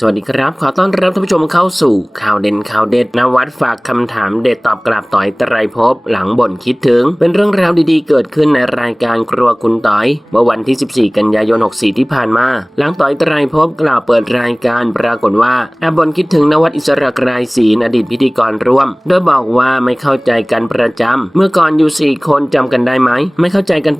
สวัสดีครับ ขอต้อนรับท่านผู้ชมเข้าสู่ข่าวเด่นข่าวเด็ดนวัดฝากคำถามเด็ดตอบกลับต่อยไตรภพหลังบ่นคิดถึง เป็นเรื่องราวดีๆ เกิดขึ้นในรายการครัวคุณต่อย เมื่อวันที่ 14 กันยายน 64 ที่ผ่านมา หลังต่อยไตรภพกล่าวเปิดรายการปรากฏว่าแอบบ่นคิดถึงนวัดอิสระกรายศรีอดีตพิธีกรร่วม โดยบอกว่าไม่เข้าใจกันประจำเมื่อก่อนอยู่ 4 คนจำกันได้ไหมไม่เข้าใจกัน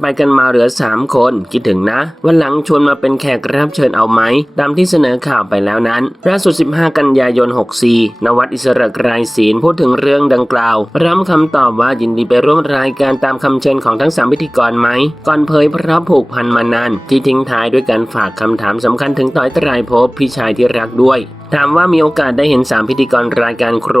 ไปกันมาเหลือ 3 คน คิดถึงนะ วันหลังชวนมาเป็นแขกรับเชิญเอาไหมตามที่เสนอข่าวไปแล้วนั้นล่าสุด 15 กันยายน 64 นวัดอิสระกรายศีลพูดถึงเรื่องดังกล่าวร้ำคำตอบว่ายินดีไปร่วมรายการตามคำเชิญของทั้ง3พิธีกรไหม ก่อนเผยเพราะผูกพันมานาน ที่ทิ้งท้ายด้วยการฝากคำถามสำคัญถึงต่อยตรภพพี่ชายที่รักด้วยถามว่ามีโอกาสได้เห็น 3 พิธีกรรายการครั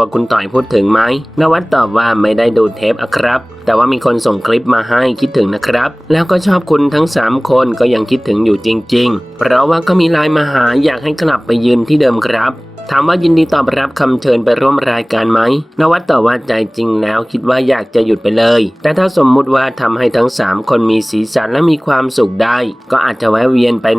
วคุณต่อยพูดถึงไหม นวัดตอบว่าไม่ได้ดูเทปอะครับ แต่ว่ามีคนส่งคลิปมาให้คิดถึงนะครับ แล้วก็ชอบคุณทั้ง 3 คนก็ยังคิดถึงอยู่จริง ๆเพราะว่าก็มีไลน์มาหาอยากให้กลับไปยืนที่เดิมครับ ถามว่ายินดีตอบรับคำเชิญไปร่วมรายการไหมนวัดตอบว่าใจจริงแล้วคิดว่าอยากจะหยุดไปเลย แต่ถ้าสมมุติว่าทำให้ทั้ง 3 คนมีสีสันและมีความสุขได้ ก็อาจจะแวะเวียนไป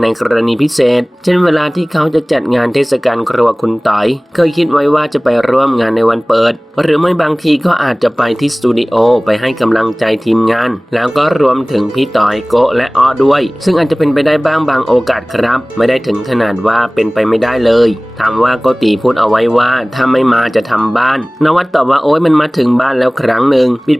ในกรณีพิเศษ เช่นเวลาที่เขาจะจัดงานเทศกาลครัวคุณต่อย เคยคิดไว้ว่าจะไปร่วมงานในวันเปิด หรือไม่บางทีก็อาจจะไปที่สตูดิโอไปให้กำลังใจทีมงาน แล้วก็รวมถึงพี่ต่อยโกและอ้อด้วย ซึ่งอาจจะเป็นไปได้บ้างบางโอกาสครับ ไม่ได้ถึงขนาดว่าเป็นไปไม่ได้เลยถามว่าโกตีพูดเอาไว้ว่าถ้าไม่มาจะทำบ้าน นวัดตอบว่าโอ๊ยมันมาถึงบ้านแล้วครั้งหนึ่งปิด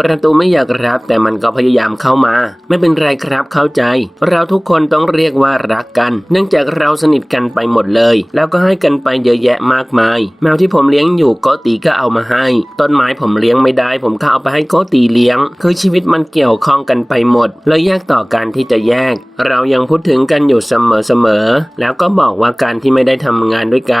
ประตูไม่อยากรับ แต่มันก็พยายามเข้ามา ไม่เป็นไรครับเข้าใจ เราทุกคนต้องเรียกว่ารักกัน เนื่องจากเราสนิทกันไปหมดเลย แล้วก็ให้กันไปเยอะแยะมากมาย แมวที่ผมเลี้ยงอยู่โกตีก็เอามาให้ ต้นไม้ผมเลี้ยงไม่ได้ ผมก็เอาไปให้โกตีเลี้ยง คือชีวิตมันเกี่ยวข้องกันไปหมดเลยยากต่อการที่จะแยก เรายังพูดถึงกันอยู่เสมอๆแล้วก็บอกว่าการที่ไม่ได้ทำงานด้วยกั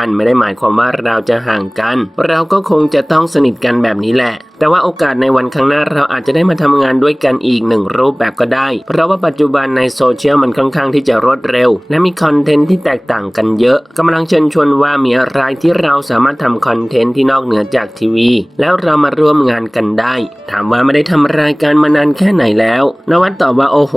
นไม่ได้หมายความว่าเราจะห่างกัน เราก็คงจะต้องสนิทกันแบบนี้แหละ แต่ว่าโอกาสในวันข้างหน้าเราอาจจะได้มาทำงานด้วยกันอีกหนึ่งรูปแบบก็ได้ เพราะว่าปัจจุบันในโซเชียลมันค่อนข้างที่จะรวดเร็ว และมีคอนเทนต์ที่แตกต่างกันเยอะกำลังเชิญชวนว่ามีอะไรที่เราสามารถทำคอนเทนต์ที่นอกเหนือจากทีวี แล้วเรามาร่วมงานกันได้ ถามว่าไม่ได้ทำรายการมานานแค่ไหนแล้ว นวัดตอบว่าโอ้โห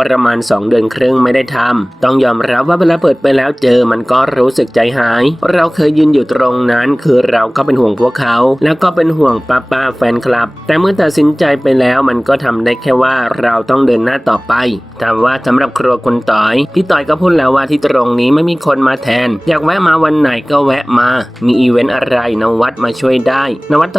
ประมาณ 2 เดือนครึ่งไม่ได้ทำต้องยอมรับว่าเวลาเปิดไปแล้วเจอมันก็รู้สึกใจหาย เราเคยยืนอยู่ตรงนั้น คือเราก็เป็นห่วงพวกเขา แล้วก็เป็นห่วงป้าป้าๆแฟนคลับแต่เมื่อตัดสินใจไปแล้วมันก็ทำได้แค่ว่าเราต้องเดินหน้าต่อไปถามว่าสำหรับครัวคุณต่อย พี่ต่อยก็พูดแล้วว่าที่ตรงนี้ไม่มีคนมาแทน อยากแวะมาวันไหนก็แวะมา มีอีเวนต์อะไรนวัดมาช่วยได้ นวัดต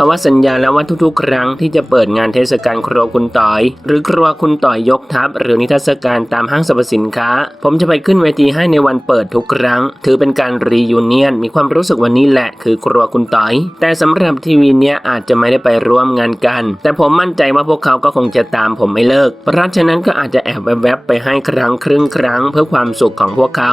อบว่าสัญญาแล้วว่าทุกๆ ครั้งที่จะเปิดงานเทศกาลครัวคุณต่อย หรือครัวคุณต่อยยกทัพหรือนิทรรศการตามห้างสรรพสินค้า ผมจะไปขึ้นเวทีให้ในวันเปิดทุกครั้ง ถือเป็นการรียูเนียนมีความรู้สึกวันนี้แหละ คือครัวคุณต่อย แต่สำหรับทีวีเนี้ยอาจจะไม่ได้ไปร่วมงานกัน แต่ผมมั่นใจว่าพวกเขาก็คงจะตามผมไม่เลิก เพราะฉะนั้นก็อาจจะแอบแวบๆไปให้ครั้งครึ่งครั้ง เพื่อความสุขของพวกเขา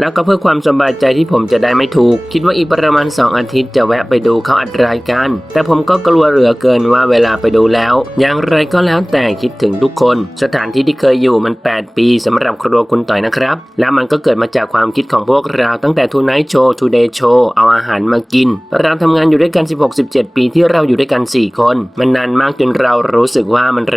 แล้วก็เพื่อความสบายใจที่ผมจะได้ไม่ถูก คิดว่าอีกประมาณ 2 อาทิตย์จะแวะไปดูเขาอัดรายการ แต่ผมก็กลัวเหลือเกินว่าเวลาไปดูแล้ว อย่างไรก็แล้วแต่คิดถึงทุกคน สถานที่ที่เคยอยู่มัน 8 ปีสำหรับครัวคุณต่อยนะครับ แล้วมันก็เกิดมาจากความคิดของพวกเราตั้งแต่ทูไนท์โชว์ทูเดย์โชว์เอาอาหารมากิน เราทำงานอยู่ด้วยกัน 16-17 ปีที่เราอยู่ด้วยกัน 4 คนมันนานมากจนเรารู้สึกว่ามันเ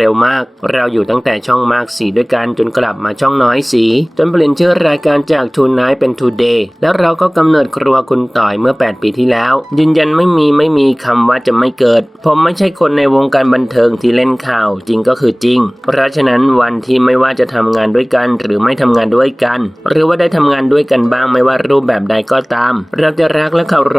ร็วมาก เราอยู่ตั้งแต่ช่องมากสีด้วยกันจนกลับมาช่องน้อยสี จนเปลี่ยนชื่อรายการจากทูนไนท์เป็นทูเดย์แล้วเราก็กำเนิดครัวคุณต่อยเมื่อ 8 ปีที่แล้ว ยืนยันไม่มีไม่มีคำว่าจะไม่เกิด ผมไม่ใช่คนในวงการบันเทิงที่เล่นข่าวจริงก็คือจริง เพราะฉะนั้นวันที่ไม่ว่าจะทำงานด้วยกัน หรือไม่ทำงานด้วยกัน หรือว่าได้ทำงานด้วยกันบ้างไม่ว่ารูปแบบใดก็ตาม เราจะรักและเคาร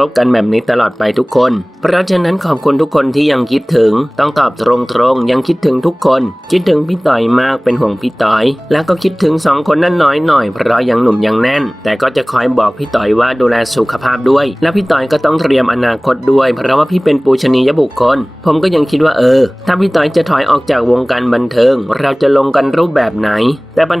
พกันแบบนี้ตลอดไปทุกคน เพราะฉะนั้นขอบคุณทุกคนที่ยังคิดถึงต้องตอบตรงๆ ยังคิดถึงทุกคน คิดถึงพี่ต่อยมากเป็นห่วงพี่ต่อย แล้วก็คิดถึงสองคนนั่นน้อยหน่อยเพราะยังหนุ่มยังแน่น แต่ก็จะคอยบอกพี่ต่อยว่าดูแลสุขภาพด้วย และพี่ต่อยก็ต้องเตรียมอนาคตด้วย เพราะว่าพี่เป็นปูชนียบุคคล ผมก็ยังคิดว่าเออ ถ้าพี่ต่อยจะถอยออกจากวงการบันเทิง เราจะลงกันรูปแบบไหน แต่ปัญ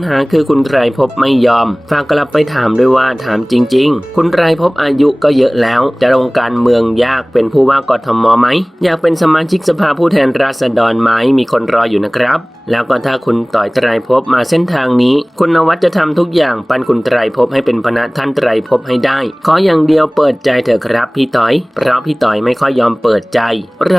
หาคือคุณไตรภพไม่ยอม ฝากกลับไปถามด้วยว่าถามจริง ๆ คุณไตรภพอายุก็เยอะแล้ว จะลงการเมืองยากเป็นผู้ว่ากทมไหมอยากเป็นสมาชิกสภาาผู้แทนราษฎรไหมมีคนรออยู่นะครับ แล้วก็ถ้าคุณต่อยไตรภพมาเส้นทางนี้ คุณนวัดจะทำทุกอย่างปันคุณไตรภพให้เป็นพนะท่านไตรภพให้ได้ ขออย่างเดียวเปิดใจเถอะครับพี่ต่อย เพราะพี่ต่อยไม่ค่อยยอมเปิดใจ เรา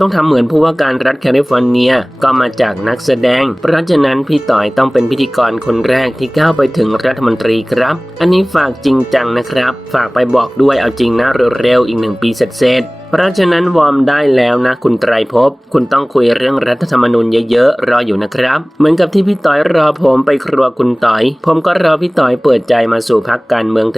ต้องทำเหมือนผู้ว่าการรัฐแคลิฟอร์เนียก็มาจากนักแสดง เพราะฉะนั้นพี่ต่อยต้องเป็นพิธีกรคนแรกที่ก้าวไปถึงรัฐมนตรีครับ อันนี้ฝากจริงจังนะครับ ฝากไปบอกด้วยเอาจริงนะเร็วๆอีกหนึ่งปีเสร็จ เพราะฉะนั้นวอร์มได้แล้วนะคุณไตรภพคุณต้องคุยเรื่องรัฐธรรมนูญเยอะๆ รออยู่นะครับ เหมือนกับที่พี่ต่อยรอผมไปครัวคุณต่อย ผมก็รอพี่ต่อยเปิดใจมาสู่พักการเมืองเถ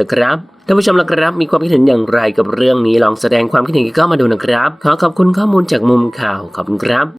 อะครับท่านผู้ชมละครับ มีความคิดเห็นอย่างไรกับเรื่องนี้ลองแสดงความคิดเห็นกันเข้ามาดูนะครับ ขอขอบคุณข้อมูลจากมุมข่าวขอบคุณครับ